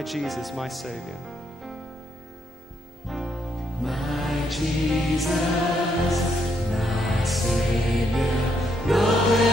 my Jesus, my Savior. My Jesus, my Savior, Lord,